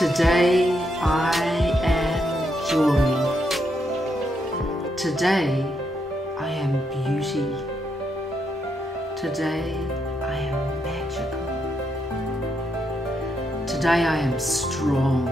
Today I am joy. Today I am beauty. Today I am magical. Today I am strong.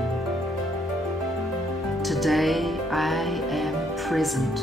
Today I am present.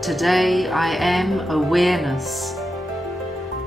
Today I am awareness.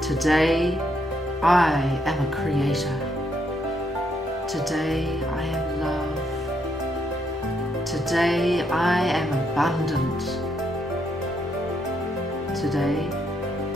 Today I am a creator. Today I am love. Today I am abundant. Today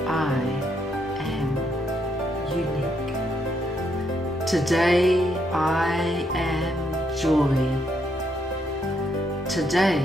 I am unique. Today I am joy. Today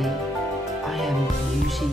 I am beauty.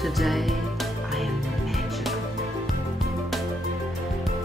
Today I am magical.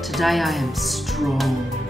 Today I am strong.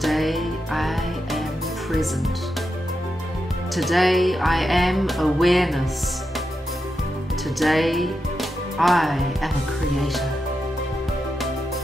Today I am present. Today I am awareness. Today I am a creator.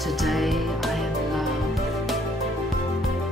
Today I am love.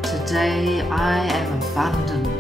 Today I am abundant.